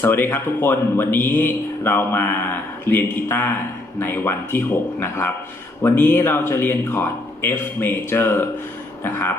สวัสดีครับทุกคนวันนี้เรามาเรียนกีตาร์ในวันที่ 6 นะครับ วันนี้เราจะเรียนคอร์ด F major นะครับ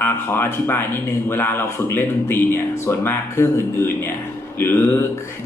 อาขออธิบายนิดนึง เวลาเราฝึกเล่นดนตรีเนี่ยส่วนมากเครื่องอื่นๆเนี่ยหรือ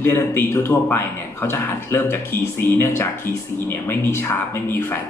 เล่นดนตรีทั่วๆไปเนี่ยเขาจะหัดเริ่มจากคีย์ C เนื่องจากคีย์ C เนี่ยไม่มีชาร์ปไม่มีแฟลต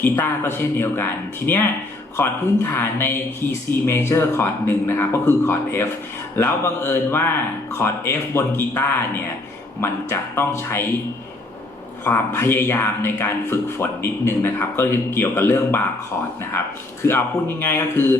กีตาร์ก็เช่นเดียวกัน ทีเนี้ย คอร์ดพื้นฐานในคีย์ C major คอร์ดหนึ่งนะครับก็คือคอร์ด F แล้วบังเอิญว่าคอร์ด F บนกีตาร์เนี่ยมันจะต้องใช้ความพยายามในการฝึกฝนนิดนึงนะครับ ก็เกี่ยวกับเรื่องบาร์คอร์ดนะครับ คือเอาพูดง่ายๆก็คือ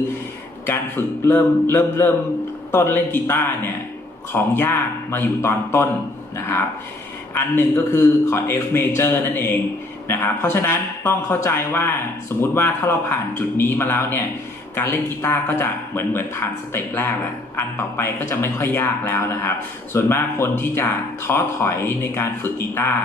การฝึกเริ่มเริ่มเริ่มต้นเล่นกีตาร์เนี่ยของยากมาอยู่ตอนต้นนะครับ อันหนึ่งก็คือคอร์ด F major นั่นเอง นะครับเพราะฉะนั้นต้องเข้าใจว่าสมมุติว่าถ้าเราผ่านจุดนี้มาแล้วเนี่ยการเล่นกีตาร์ก็จะเหมือนเหมือนผ่านสเต็ปแรกแหละอันต่อไปก็จะไม่ค่อยยากแล้วนะครับ ส่วนมากคนที่จะท้อถอยในการฝึกกีตาร์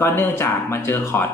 ก็เนื่องจากมาเจอคอร์ด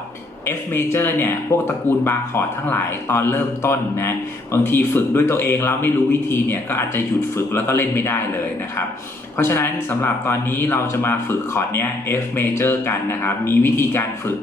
F major เนี่ยพวกตระกูลบาร์คอร์ดทั้งหลายตอนเริ่มต้นนะบางทีฝึกด้วยตัวเองแล้วไม่รู้วิธีเนี่ยก็อาจจะหยุดฝึกแล้วก็เล่นไม่ได้เลยนะครับ เพราะฉะนั้นสำหรับตอนนี้เราจะมาฝึกคอร์ดเนี้ย F major กันนะครับ มีวิธีการฝึก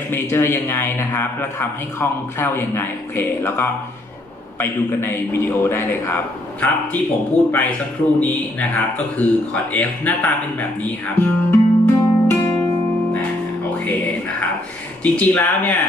F major ยังไงนะครับ แล้วทำให้คล่องแคล่วยังไง โอเค แล้วก็ไปดูกันในวิดีโอได้เลยครับ ครับที่ผมพูดไปสักครู่นี้นะครับ ก็คือคอร์ด F หน้าตาเป็นแบบนี้ครับนะโอเคนะครับ จริงๆแล้วเนี่ย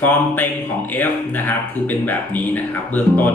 ฟอร์มเต็มของ F นะครับ คือเป็นแบบนี้นะครับ เบื้องต้น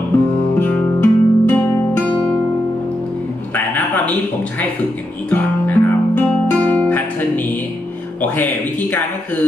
แต่ณตอนนี้ผมจะให้ฝึกอย่างนี้ก่อน โอเค วิธีการก็คือ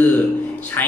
ใช้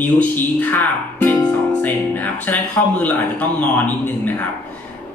นิ้วชี้ทาบเล่นสองเส้นนะครับฉะนั้นข้อมือเราอาจจะต้องงอนิดนึงนะครับ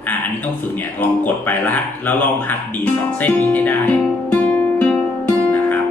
อ่าอันนี้ต้องฝึกเนี่ยลองกดไปแล้วฮะแล้วลองหัดดีสองเส้นนี้ให้ได้นะครับ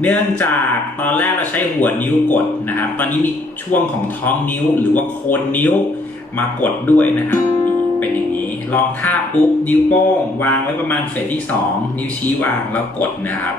เนื่องจากตอนแรกเราใช้หัวนิ้วกดนะครับ ตอนนี้มีช่วงของท้องนิ้วหรือว่าโคนนิ้วมากดด้วยนะครับเป็นอย่างนี้ ลองท่าบปุ๊บนิ้วโป้ง วางไว้ประมาณเฟสที่ 2 นิ้วชี้วางแล้วกดนะครับ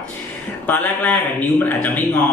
ตอนแรกๆอะนิ้วมันอาจจะไม่งอ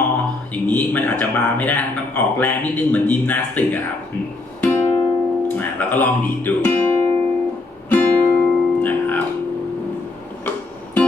อย่างนี้มันอาจจะบาไม่ได้ต้องออกแรงนิดนึงเหมือนยิมนาสติกอะครับอืมอะแล้วก็ลองดีดดูนะครับ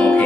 โอเค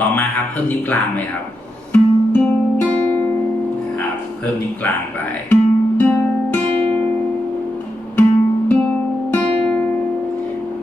ต่อมาครับเพิ่มนิ้วกลางไหมครับนะครับ เพิ่มนิ้วกลางไป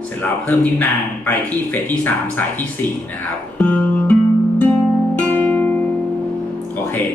เสร็จแล้วเพิ่มนิ้วนางไปที่เฟสที่ 3 สายทีสี่4 นะครับ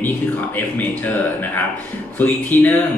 นี่คือคอร์ด F major นะครับฝึกอีกทีนึง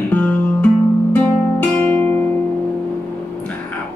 นะครับ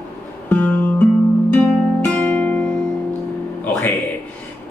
โอเค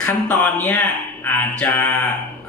ขั้นตอนเนี้ยอาจจะ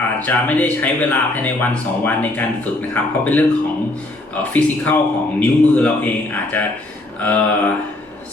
อาจจะไม่ได้ใช้เวลาภายในวัน 2 วันในการฝึกนะครับ เพราะเป็นเรื่องของฟิสิกอลของนิ้วมือเราเองอาจจะ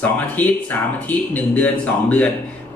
สองอาทิตย์ 3 อาทิตย์ 1 เดือน 2 เดือน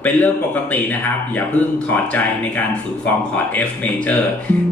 เป็นเรื่องปกตินะครับ อย่าเพิ่งถอดใจในการฝึกฟอร์มคอร์ด F major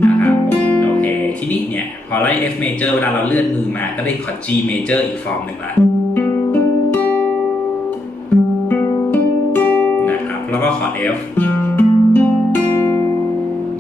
นะครับผมโอเคทีนี้เนี่ย พอไล่ F major เวลาเราเลื่อนมือมาก็ได้คอร์ด G major อีกฟอร์มหนึ่งละนะครับแล้วก็คอร์ด F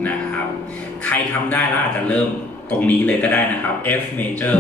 นะครับใครทำได้แล้วอาจจะเริ่มตรงนี้เลยก็ได้นะครับ F major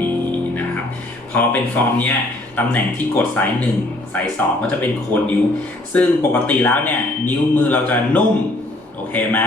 นี่นะครับ พอเป็นฟอร์มเนี้ย ตำแหน่งที่กดสายหนึ่งสายสองก็จะเป็นโคนนิ้ว ซึ่งปกติแล้วเนี่ยนิ้วมือเราจะนุ่ม โอเคไหม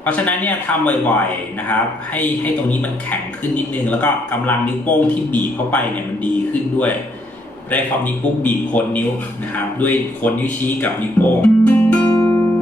เพราะฉะนั้นเนี่ยทำบ่อยๆนะครับ ให้ให้ตรงนี้มันแข็งขึ้นนิดนึง แล้วก็กำลังนิ้วโป้งที่บีบเข้าไปเนี่ยมันดีขึ้นด้วย ได้ฟอร์มนี้ปุ๊บบีบโคนนิ้วนะครับ ด้วยโคนนิ้วชี้กับนิ้วโป้ง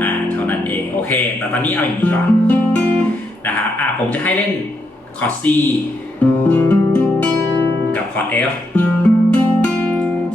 อ่าเท่านั้นเองโอเค แต่ตอนนี้เอาอย่างนี้ก่อนนะครับอ่าผมจะให้เล่นคอร์ด C กับคอร์ด F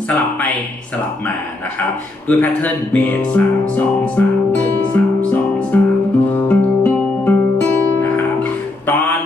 สลับไปสลับมานะครับ ด้วยแพทเทิร์นเบสสามสองสามหนึ่งสามสองสามนะครับตอน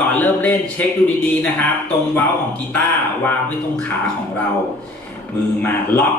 ก่อนเริ่มเล่นเช็คดูดีๆนะครับ ตรงเว้าของกีตาร์วางไว้ตรงขาของเรา มือมาล็อก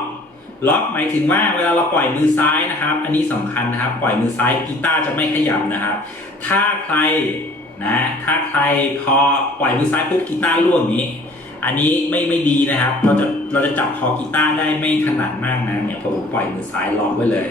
ล็อกหมายถึงว่าเวลาเราปล่อยมือซ้ายนะครับ อันนี้สำคัญนะครับ ปล่อยมือซ้ายกีตาร์จะไม่ขยับนะครับ ถ้าใครนะถ้าใครพอปล่อยมือซ้ายปุ๊บกีตาร์ล่วงอย่างนี้ อันนี้ไม่ไม่ดีนะครับ เราจะเราจะจับคอกีตาร์ได้ไม่ถนัดมากนะเนี่ยพอผมปล่อยมือซ้ายล็อกไว้เลย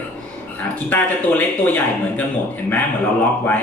นะครับกีตาร์จะตัวเล็กตัวใหญ่เหมือนกันหมดเห็นไหมเหมือนเราล็อกไว้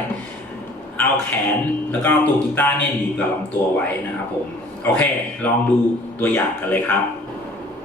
เอาแขนแล้วก็ตัวกีตาร์เนี่ยหนีบกับลำตัวไว้นะครับผมโอเค ลองดูตัวอย่างกันเลยครับ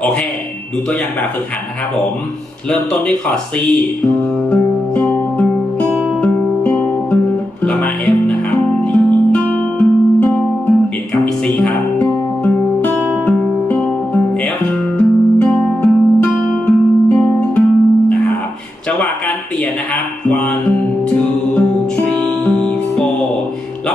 โอเค ดูตัวอย่างแบบฝึกหัดนะครับผม เริ่มต้นด้วยคอร์ด C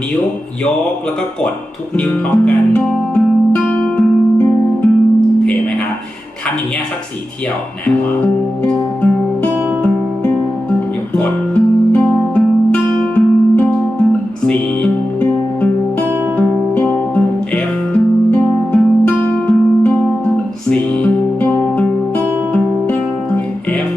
นนิ้วยกแล้วก็กดทุกนิ้วพร้อมกันโอเคไหมครับทำอย่างเงี้ยสักสี่เที่ยวนะ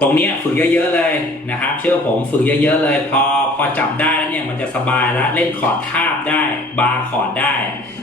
ตรงเนี้ยฝึกเยอะๆเลยนะครับ เชื่อผมฝึกเยอะๆเลย พอพอจับได้แล้วเนี่ยมันจะสบายแล้วเล่นคอร์ดทาบได้บาร์คอร์ดได้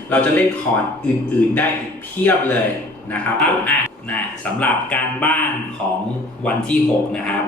เราจะเล่นคอร์ดอื่นๆได้อีกเพียบเลยนะครับอะนะสำหรับการบ้านของวันที่ 6 นะครับ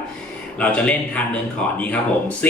เราจะเล่นทางเดินคอร์ดนี้ครับผม C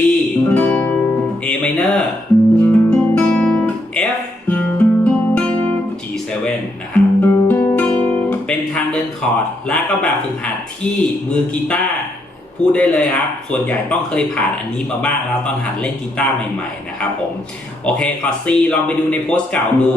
A minor เป็นทางเดินคอร์ด และก็แบบฝึกหัดที่มือกีตาร์พูดได้เลยครับ ส่วนใหญ่ต้องเคยผ่านอันนี้มาบ้างแล้วตอนหัดเล่นกีตาร์ใหม่ๆนะครับผม โอเคคอร์ด C ลองไปดูในโพสต์เก่าดู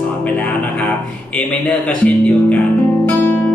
สอนไปแล้วนะครับ A minor ก็เช่นเดียวกัน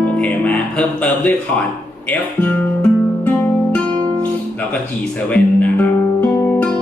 โอเคไหมเพิ่มเติมด้วยคอร์ด F แล้วก็ G7 นะครับ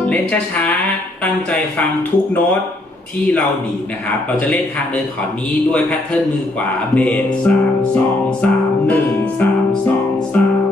เล่นช้าๆ ตั้งใจฟังทุกโน้ต ที่เราดีนะครับ เราจะเล่นทางเดินถอนนี้ด้วยแพทเทิร์นมือขวาเบสสามสองสามหนึ่งสามสองสาม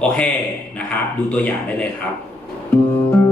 โอเคนะครับ ดูตัวอย่างได้เลยครับ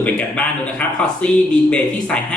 อเป็นกันบ้านดูนะครับคอร์ด C ดีดเบสที่สาย5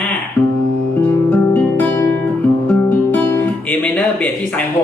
A minor เบสที่สาย6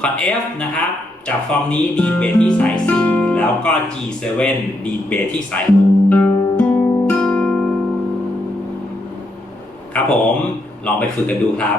คอร์ด F นะครับจากฟอร์มนี้ดีดเบสที่สาย4แล้วก็ G7 ดีดเบสที่สาย6ครับผม ลองไปฝึกกันดูครับ